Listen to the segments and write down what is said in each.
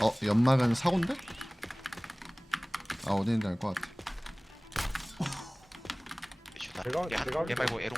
어 연막은 사고인데? 아 어디 있는지 알 것 같아. 애슈다. 내가- 얘, 한- 내가 얘 말고 에롱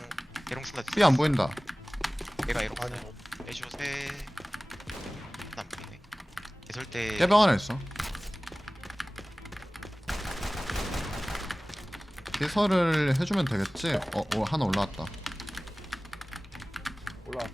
에롱 스나 B 안 보인다. 얘가 에롱 아니 스나 애슈 세 남기네. 개설 때 깨병 하나 있어. 개설을 해주면 되겠지? 어, 어 하나 올라왔다. 올라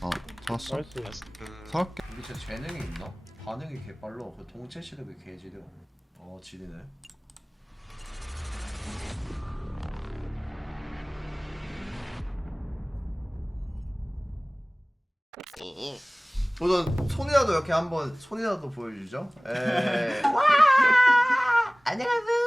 어 잡았어. 나이스. 그 살게. 이게 진짜 재능이 있나? 반응이 개빨라. 그 동체 시력이 개지려. 어 지리네. 우선 손이라도 이렇게 한번 손이라도 보여주죠. 에. 와 안녕하세요.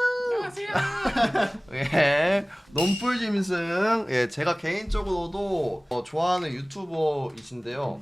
예, 논풀 짐승. 예, 제가 개인적으로도 어, 좋아하는 유튜버이신데요.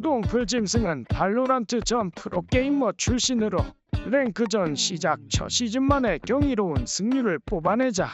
롱풀 짐승은 발로란트 전 프로게이머 출신으로 랭크전 시작 첫 시즌 만에 경이로운 승률을 뽑아내자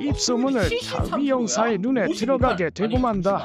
입소문을 타위 영사의 눈에 들어가게 되고 만다.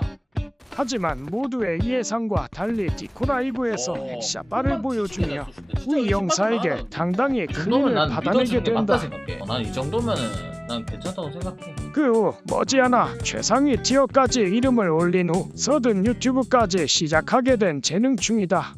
하지만 모두의 예상과 달리 디코라이브에서 핵샷발을 보여주며 위 영사에게 당당히 이 큰일을 난 받아내게 된다. 어, 난이 정도면은 난 괜찮다고 생각해. 그 후 머지않아 최상위 티어까지 이름을 올린 후 서든 유튜브까지 시작하게 된 재능충이다.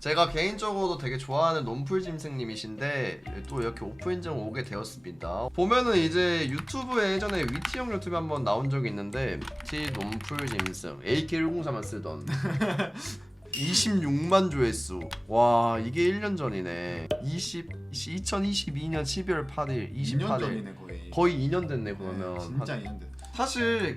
제가 개인적으로도 되게 좋아하는 논풀 짐승님이신데 또 이렇게 오프인증 오게 되었습니다. 보면은 이제 유튜브에 예전에 위티형 유튜브 한번 나온 적이 있는데 티 논풀 짐승 AK103만 쓰던 26만 조회수. 와 이게 1년 전이네. 20 2022년 12월 8일 2년 28일. 전이네 거의. 거의 2년 됐네 그러면. 네, 진짜 2년 됐. 사실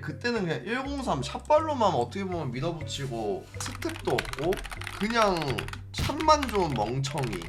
그때는 그냥 103 샷발로만 어떻게 보면 밀어붙이고 스텝도 없고 그냥 참만 좋은 멍청이.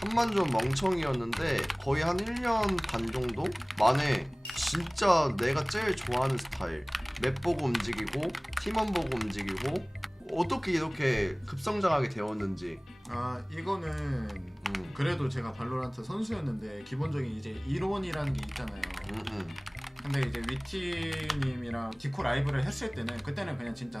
참만 좋은 멍청이였는데 거의 한 1년 반 정도 만에 진짜 내가 제일 좋아하는 스타일. 맵 보고 움직이고 팀원 보고 움직이고 어떻게 이렇게 급성장하게 되었는지 아 이거는 음, 그래도 제가 발로란트 선수였는데 기본적인 이제 이론이라는 게 있잖아요. 음, 음. 근데 이제 위티님이랑 디코 라이브를 했을 때는 그때는 그냥 진짜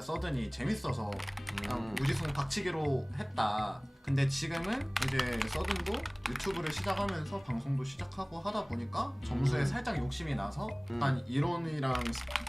서든이 재밌어서 그냥 음. 무지성 박치기로 했다. 근데 지금은 이제 서든도 유튜브를 시작하면서 방송도 시작하고 하다 보니까 점수에 음. 살짝 욕심이 나서 음. 한 이론이랑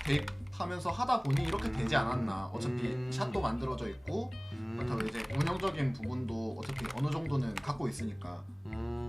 대입하면서 하다 보니 이렇게 되지 않았나. 어차피 음. 샷도 만들어져 있고 음. 그렇다고 이제 운영적인 부분도 어차피 어느 정도는 갖고 있으니까 음...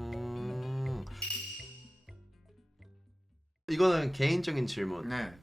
이거는 개인적인 질문. 네.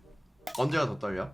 언제가 더 떨려?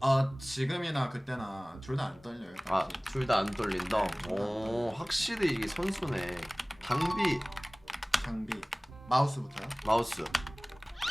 아 지금이나 그때나 둘 다 안 떨려요. 아, 딱히. 둘 다 안 떨린다. 네. 오, 확실히 이게 선수네. 장비, 장비 마우스부터요. 마우스,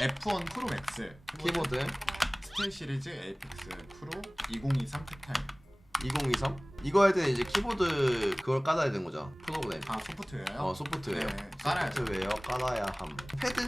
F1 프로 맥스 키보드, 스틸 시리즈 에이펙스 프로 2023 캡타임 2023. 이거 할 때는 이제 키보드 그걸 깔아야 되는 거잖아. 프로그램. 다 소프트웨어요. 어, 소프트웨어. 네, 깔아야죠. 소프트웨어 깔아야 함. 패드,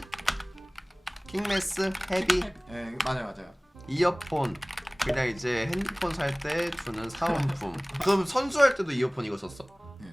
킹메스, 헤비, 네 맞아요 맞아요. 이어폰. 그냥 이제 핸드폰 살 때 주는 사은품. 그럼 선수할 때도 이어폰 이거 썼어? 네.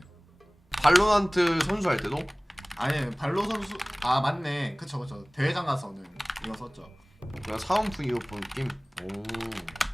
발로란트 선수할 때도? 아니 발로 선수 아 맞네 그쵸 그쵸 대회장 가서는 이거 썼죠. 그냥 사은품 이어폰 느낌. 오.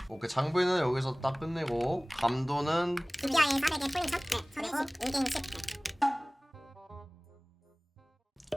오케이 장비는 여기서 딱 끝내고 감도는 DPI 400에 프레임 1000, 네, 410, 5갱 10.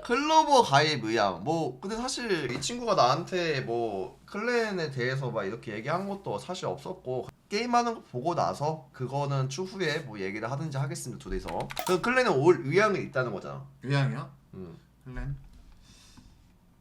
클로버 가입 의향. 뭐 근데 사실 이 친구가 나한테 뭐 클랜에 대해서 막 이렇게 얘기한 것도 사실 없었고 게임하는 거 보고 나서 그거는 추후에 뭐 얘기를 하든지 하겠습니다 둘이서. 그 클랜에 올 의향이 있다는 거잖아. 유양이요? 음. 플랜.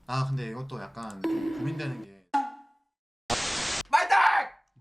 아 근데 이것도 약간 좀 고민되는 게.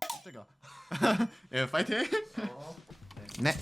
깜짝이야. 예 파이팅. 네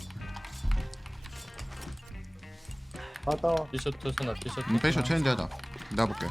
와 티셔츠 스나 티셔츠 음, 페이셜 체인지 하자. 내가 볼게.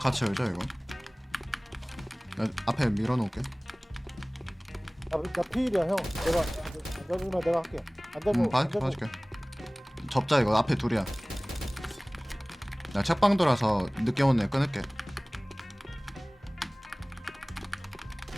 같이 열자 이거. 야, 앞에 밀어놓을게. 나, 나 피일이야 형. 내가 앉아주면 내가 할게. 앉아보 음, 봐줄게 봐줄게. 접자 이거. 앞에 둘이야. 나 책방 돌아서 늦게 온애 끊을게.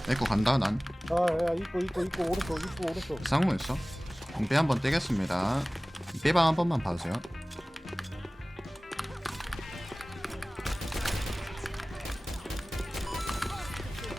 에코 간다 난. 아야 입고 입고 입고 오른쪽 입고 오른쪽. 쌍무 있어? B 한번 떼겠습니다 B방 한 번만 봐주세요.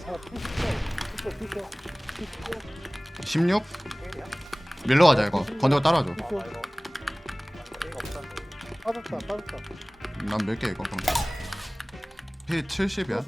아 피시켜 피시켜 피시켜 피시켜 16 밀러 가자 이거. 건드고 따라줘. 있어. 빠졌다 빠졌다. 난 몇 개 이거. 그럼. 피 70이야?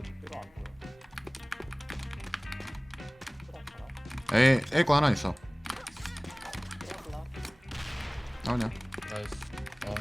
A A 거 하나 있어 나오냐 나이스. 어.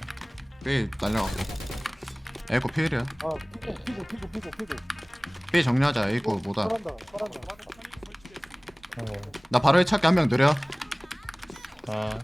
B 날려갖고 A 거 필이야. 아 피고 피고 피고 피고 피고. B 정리하자. 거 뭐다. 잘한다 잘한다. 나 바로 찾기 한 명 느려. 아.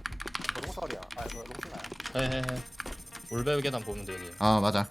롱설이야. 아 이거 롱스나야. 헤헤헤 올베 계단 보면 되지. 아 맞아.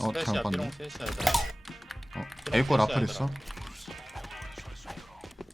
어 스페시아 잘못 봤네. 어거 라플 있어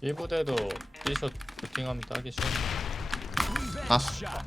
1부대도 B샷 부팅하면 따기 쉬워 땄어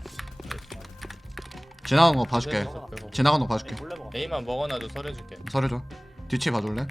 지나간 거 봐줄게. 지나간 거 봐줄게. A만 먹어놔도 설해줄게. 설해줘. 뒤치 봐줄래?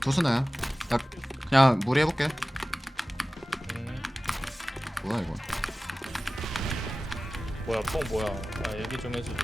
두스나야. 나 그냥 무리해볼게. 음. 뭐야 이거? 뭐야 뽕 뭐야? 아 얘기 좀 해주지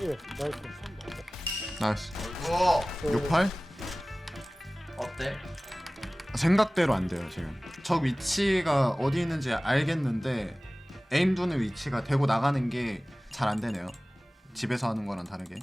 예 나이스. 나이스 어 68? 어때? 생각대로 안 돼요 지금 저 위치가 어디 있는지 알겠는데 에임 두는 위치가 되고 나가는 게 잘 안 되네요 집에서 하는 거랑 다르게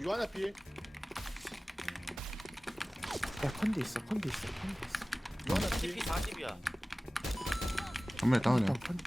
유한아 피. 야 컨디 있어 컨디 있어 컨디 있어 유한아 피. 전멸 다운이야 컨디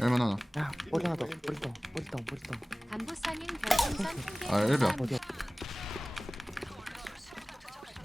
얼마나 나. 야 머리 하나 더. 머리 더. 머리 더 머리 더. 간부사님 별풍선 아, 일병. 어디야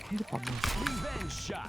컨디 밥 먹었어 야,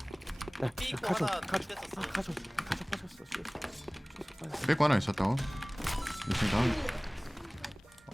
야 가져. 가져 아 가져. 가져 빠졌어. 쏘 빠졌어 뺄거 하나 있었다고? 2층 다운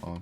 어?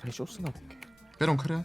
다시 쇼스나 볼게. 빼롱 크래?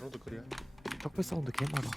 너도 그래. 적배 사운드 개 많아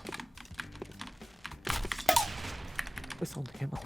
사운드 개 많아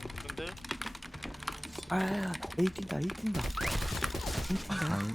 아야야 A 뛴다 A 뛴다 A 뛴다 아이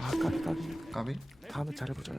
아 까비 까비 까비? 다음에 잘해보자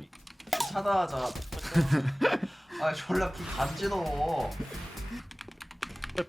차다하자 아 졸라 기 간지러워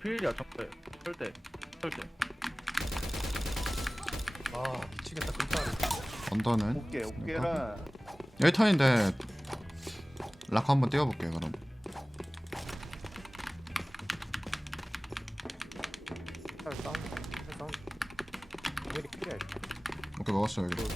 필이야 적대. 절대. 절대. 아 미치겠다 금방. 언더는 오케이 오케이라. 여기 턴인데 락 한번 띄워볼게 그럼 오케이 먹었어 여기 아니야?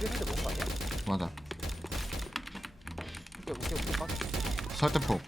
맞아 오케이 오케이 오케이 빠져. 설대폭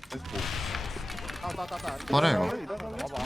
따따따따. 빠래, 이거. 와봐 와봐.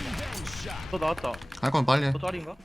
또 나왔다. 할건 빨리 해또 짤인가?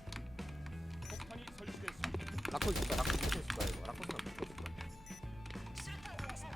라코 있을까? 라코 있을 거야 이거. 라코 쓰나 못 있을 거야.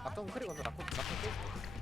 라코 크리 건너 라코 라코 또.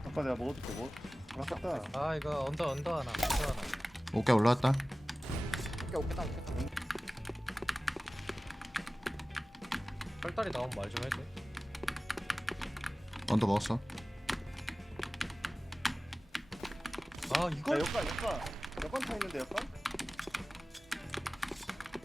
아까 내가 먹어줄게 뭐. 아깝다. 아 이거 언더 언더 하나 언더 하나. 오케이 올라왔다 오케이 오케이 다운 오케이 다 운. 털다리 나오면 말 좀 해줘. 언더 먹었어 아 이거 야 역관 역관. 역관 타 있는데 역관?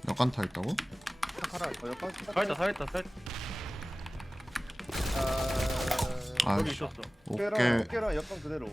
역간 타 있다고? 카라. 어 역관. 살다 살다 살. 아 여기 있었어. 오케이 깨랑 깨랑 역관 그대로.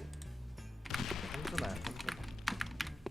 공수나야.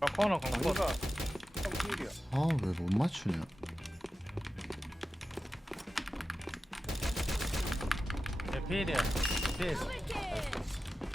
강거. 형 필이야. 아왜 못 맞추냐 필이야. 필.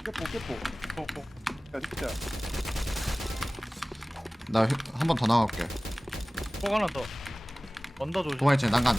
깨포 깨포. 포포. 야 진짜. 나 한 번 더 나갈게 폭 하나 더. 언더 조심. 동아있지 난간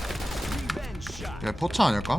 얘 포차 아닐까?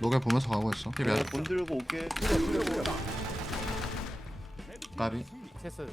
녹여 보면서 가고 있어 TV야 돈 들고 올게. 필요 필요 필요. 까비 체스.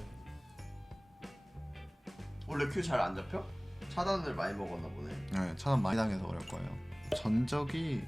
원래 큐 잘 안 잡혀? 차단을 많이 먹었나 보네 네 차단 많이 당해서 그럴 거예요 전적이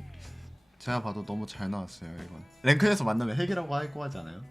제가 봐도 너무 잘 나왔어요 이건. 랭크에서 만나면 핵이라고 하고 하지 않아요?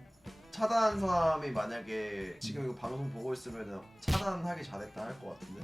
차단한 사람이 만약에 지금 이거 방송 보고 있으면 차단하기 잘했다 할 것 같은데?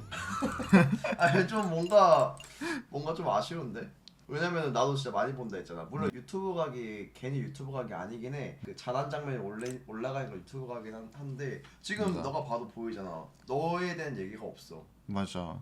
아니 좀 뭔가 뭔가 좀 아쉬운데? 왜냐면 나도 진짜 많이 본다 했잖아. 물론 유튜브 각이 괜히 유튜브 각이 아니긴 해그 차단 장면이 올라, 올라가는 거 유튜브 각이긴 한- 한데 지금 맞아. 너가 봐도 보이잖아. 너에 대한 얘기가 없어. 맞아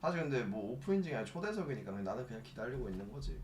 사실 근데 뭐 오프 인증이 아니라 초대석이니까 그냥 나는 그냥 기다리고 있는 거지.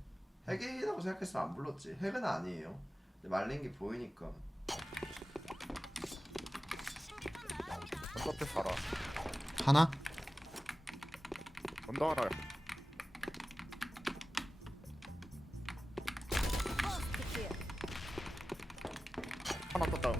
핵이라고 생각했으면 안 불렀지. 핵은 아니에요. 근데 말린 게 보이니까. 앞에 살아. 하나? 언더 알아요. 하나 떴다.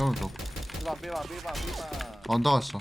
오른쪽 삐방 삐방 삐방 삐방 언더 갔어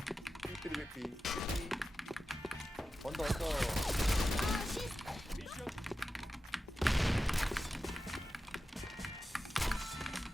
언더 언더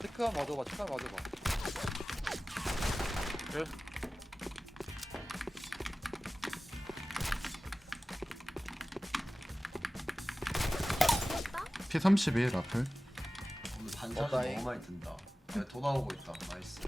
체크 한번 맞아봐 체크 한번 맞아봐 P31 라플. 오늘 어, 다행. 너무 많이 든다. 야, 더 나오고 있다. 나이스.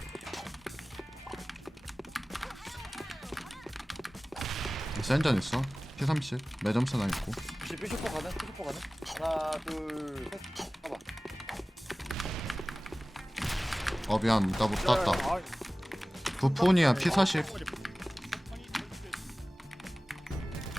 센전 있어 P30 매점스나 있고. 삐 삐쇼퍼 가는 삐쇼퍼 가는 하나 둘셋 가봐 어 미안. 나 못 땄다. 부폰이야 P40.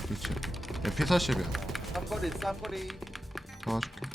그렇지 얘 P40이야. 쌈거리 쌈거리 도와줄게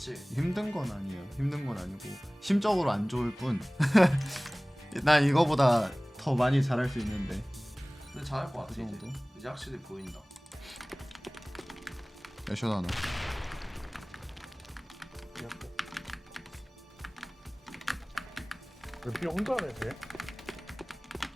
힘들진 않지 힘든 건 아니에요. 힘든 건 아니고. 심적으로 안 좋을 뿐. 난 이거보다 더 많이 잘할 수 있는데. 근데 잘할 것 같아 그 이제. 정도? 이제 확실히 보인다. 애쇼 하나 비 혼자 하네 쟤?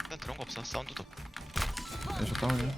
일단 그런 거 없어. 사운드도 없고. 애쇼 다운이야.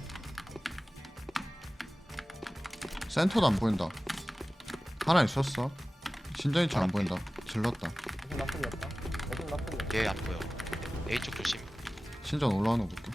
센터도 안 보인다 하나 있었어. 신전이치 안 보인다. 질렀다. 무슨 나쁜이었다 무슨 나쁜이야 얘안 보여. A 쪽 조심. 신전 올라오는 거 볼게.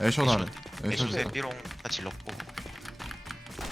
애쇼 나네. 애쇼. 애쇼세 있다. 삐롱 다 질렀고.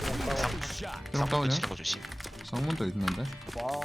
삐롱 쌍문도 다운이야 치는 거 조심. 쌍문도 있는데? 와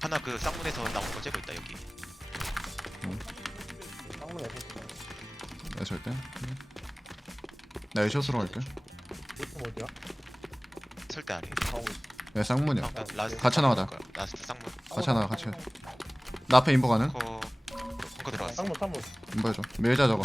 하나 그 쌍문에서 나온 거 째고 있다 여기 애쇼 때나 애쇼스로 갈게. 이거 어디야? 설대 안에 얘 쌍문이야 방금 라스트 같이 나가자. 쌍문 거야. 라스트 쌍문. 같이 하나 같이. 나 앞에 인보 가는 벙커 벙커 들어갔어. 쌍문 쌍문. 인보 해줘. 밀자 저거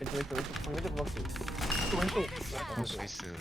왼쪽 왼쪽 왼쪽. 방 왼쪽 박스. 왼쪽 왼쪽. 스위스.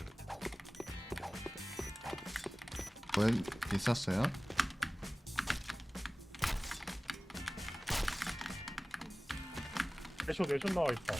뭐 있었어요? 애쇼 애쇼 나와 있다.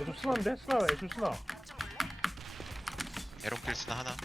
애쇼 스나인데? 스나 애쇼 스나. 에런필스나 하나.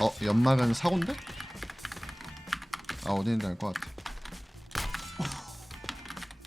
어 연막은 사고인데? 아 어디 있는지 알 것 같아.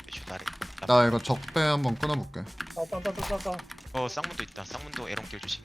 애쇼 나래. 나 이거 적배 한번 끊어볼게. 따따따따따 어 쌍문도 있다. 쌍문도 에런길 조심.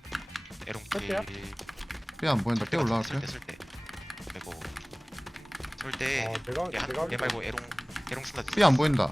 설대야? 에런길 삐안 보인다 삐 올라갈게. 설대 그리고 설대 아 내가 얘, 한, 내가 얘 말고 에롱 에롱 스나 삐안 보인다.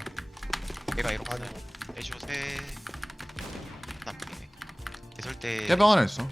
얘가 에롱 아니 스나 애쇼 세. 남기네. 설대 깨병 하나 있어.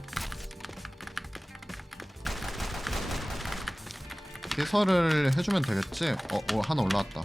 개설을 해주면 되겠지? 어, 어 하나 올라왔다.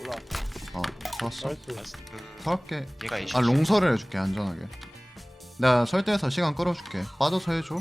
올라 어 좋았어. 나이스. 그 설게. 얘가 애쇼 아 롱설을 해줄게 안전하게. 내가 설대에서 시간 끌어줄게. 빠져서 해줘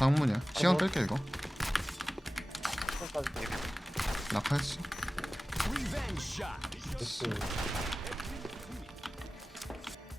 쌍문이야. 시간 끌게 이거. 끝까지 낙하했어?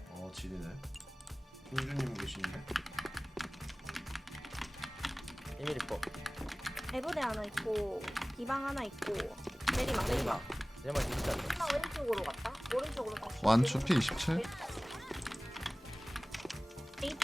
어. 지리네. 김주님 계시네 이밀 거 대부대 하나 있고 기방 하나 있고 내리막 내리막 얘만 진짜 하나 왼쪽으로 갔다. 오른쪽으로 다시 완추 P27 AP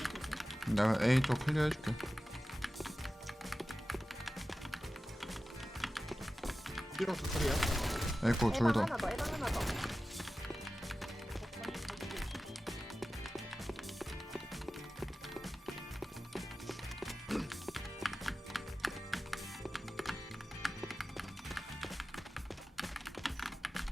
내가 A 쪽 클리어 해줄게 하나 더 에방 하나 더.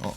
어.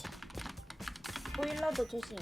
보일러도 조심.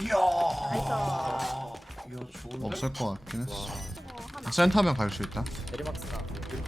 이야. 나이스 좋은데? 없을 것 같긴 했어. 어, 하나. 센터면 갈 수 있다. 내리막 스나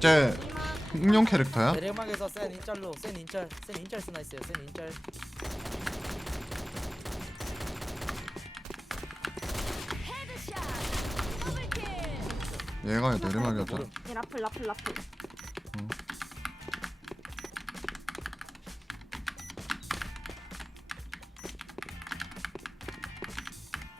쟤 내리막. 응용 캐릭터야? 내리막에서 센 인짤로 센 인짤 센 인짤 스나 있어요 센 인짤 얘가 내리막이었다. 얘 라플 라플 라플. 뭔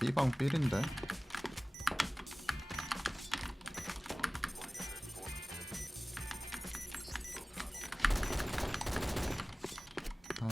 B방 삘인데? 아,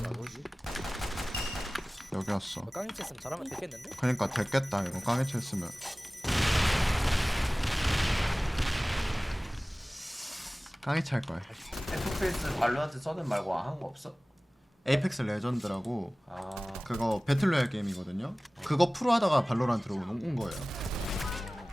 여기 왔어. 뭐 깡인 쳤으면 잘하면 됐겠는데? 그니까 됐겠다 이거 깡에 쳤으면 깡에 찰 거야. FPS 발로한테 써는 말고 한 거 없어? 에이펙스 레전드라고 아 그거 배틀로얄 게임이거든요. 그거 프로 하다가 발로란트로 온 거예요.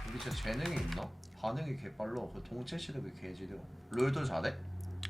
우리 진짜 재능이 있나? 반응이 개빨라 그 동체 시력이 개지려 롤도 잘해?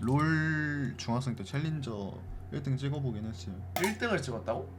롤 중학생 때 챌린저 1등 찍어보긴 했어요. 1등을 찍었다고?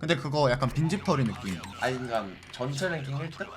근데 그거 약간 빈집털이 느낌. 아니 그니까 전체 랭킹 1등?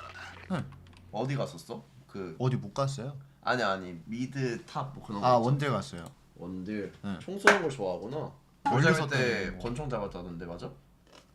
응. 어디 갔었어? 그 어디 못 갔어요? 아니 아니 미드 탑뭐 그런 거 아 있잖아. 원딜 갔어요. 원딜 응. 총 쏘는 걸 좋아하구나 멀리서 때. 권총 잡았다던데 맞아?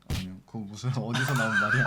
아니요, 그거 무슨 어디서 나온 말이야?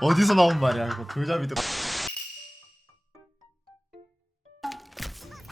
어디서 나온 말이야? 이거 돌잡이들.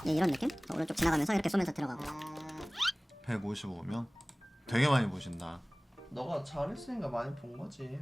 예, 이런 느낌? 오른쪽 지나가면서 이렇게 쏘면서 들어가고 155명? 되게 많이 보신다. 너가 잘했으니까 많이 본 거지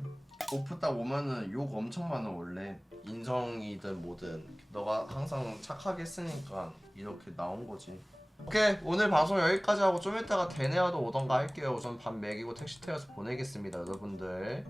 오프 딱 오면은 욕 엄청 많아 원래 인성이든 뭐든 너가 항상 착하게 했으니까 이렇게 나온 거지 오케이 오늘 방송 여기까지 하고 좀 이따가 대내와도 오던가 할게요 우선 밥 먹이고 택시 태워서 보내겠습니다 여러분들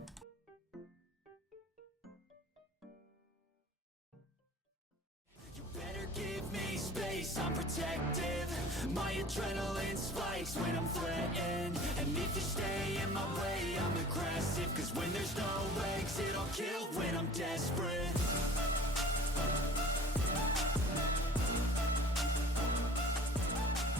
kill when I'm desperate.